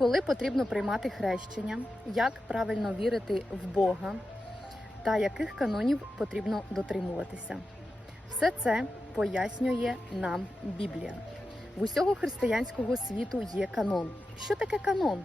Коли потрібно приймати хрещення, як правильно вірити в Бога та яких канонів потрібно дотримуватися? Все це пояснює нам Біблія. В усього християнського світу є канон. Що таке канон?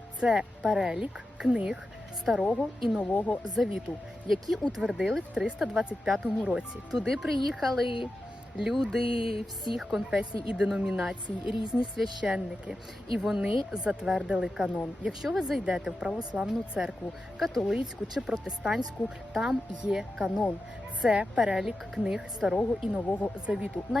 Це перелік книг Старого і Нового Завіту, які утвердили в 325 році. Туди приїхали люди всіх конфесій і деномінацій, різні священники, і вони затвердили канон. Якщо ви зайдете в православну церкву, католицьку чи протестантську, там є канон. Це перелік книг Старого і Нового Завіту, на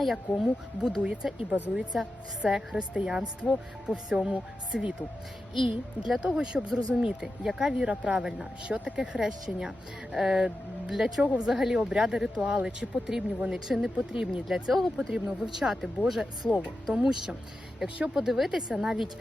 якому будується і базується все християнство по всьому світу. І для того, щоб зрозуміти, яка віра правильна, що таке хрещення, е, для чого взагалі обряди, ритуали, чи потрібні вони, чи не потрібні, для цього потрібно вивчати Боже Слово. Тому що, якщо подивитися, навіть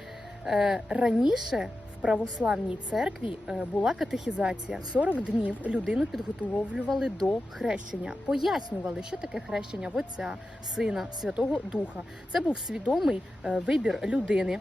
е, раніше в православній церкві е, була катехізація. 40 днів людину підготовлювали до хрещення, пояснювали, що таке хрещення в Отця, Сина, Святого Духа. Це був свідомий е, вибір людини.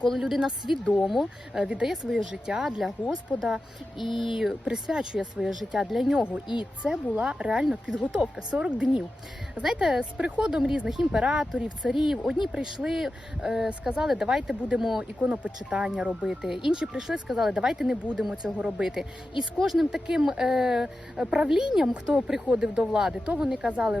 Коли людина свідомо е, віддає своє життя для Господа і присвячує своє життя для нього, і це була реально підготовка 40 днів. Знаєте, з приходом різних імператорів, царів, одні прийшли, е, сказали, давайте будемо іконопочитання робити. Інші прийшли, сказали, давайте не будемо цього робити. І з кожним таким е, правлінням, хто приходив до влади, то вони казали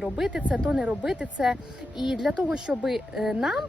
робити це, то не робити це. І для того, щоб нам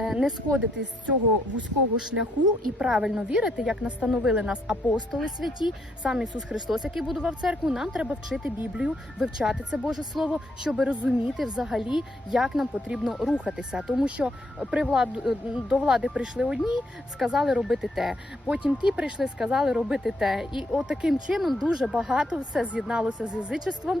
не сходити з цього вузького шляху і правильно вірити, як настановили нас апостоли святі, сам Ісус Христос, який будував церкву, нам треба вчити Біблію, вивчати це Боже Слово, щоб розуміти взагалі, як нам потрібно рухатися. Тому що при владу до влади прийшли одні, сказали робити те. Потім ті прийшли, сказали робити те. І от чином дуже багато все з'єдналося з язичеством.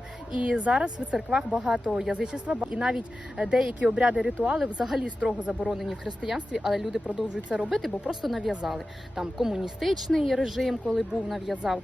І зараз в церквах багато язичества, і навіть е, деякі обряди, ритуали взагалі строго заборонені в християнстві, але люди продовжують це робити, бо просто нав'язали там комуністичний режим, коли був нав'язав.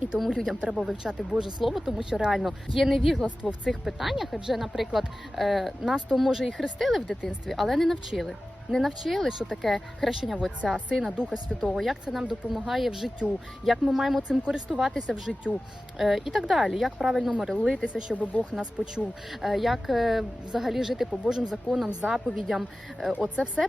І тому людям треба вивчати Боже Слово, тому що реально є невігластво в цих питаннях. Адже, наприклад, е, нас то може і хрестили в дитинстві, але не навчили. Не навчили, що таке хрещення Отця, Сина, Духа Святого, як це нам допомагає в життю, як ми маємо цим користуватися в життю е, і так далі. Як правильно молитися, щоб Бог нас почув, е, як е, взагалі жити по Божим законам, заповідям. Оце все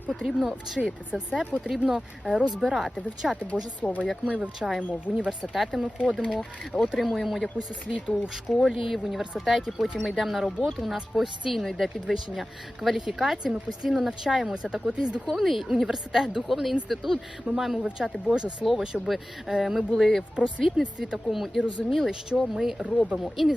потрібно вчити. Це все потрібно розбирати, вивчати Боже Слово. Як ми вивчаємо в університети, ми ходимо, отримуємо якусь освіту в школі, в університеті. Потім ми йдемо на роботу. У нас постійно йде підвищення кваліфікації. Ми постійно навчаємося. Так, із духовний університет, духовний інститут. Ми маємо вивчати Боже Слово, щоб е, ми були в просвітництві такому і розуміли, що ми робимо, і не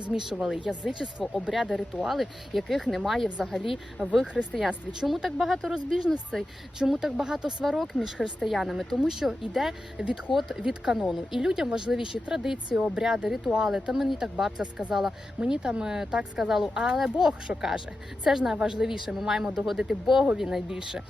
змішували язичество, обряди, ритуали, яких немає взагалі в християнстві. Чому так багато розбіжностей? Чому так багато сварок між християнами? Тому що йде відход від канону, і людям важливіші традиції, обряди, ритуали. Та мені так бабця сказала, мені там е, так сказало, але Бог що каже? Це ж найважливіше. Ми маємо догодити Богові найбільше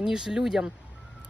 ніж людям.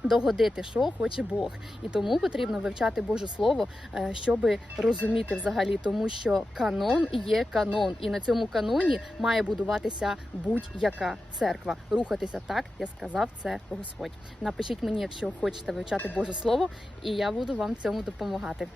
Догодити, що хоче Бог, і тому потрібно вивчати Боже Слово, е, щоб розуміти взагалі, тому що канон є канон, і на цьому каноні має будуватися будь-яка церква. Рухатися так, я сказав це Господь. Напишіть мені, якщо хочете вивчати Боже Слово, і я буду вам цьому допомагати.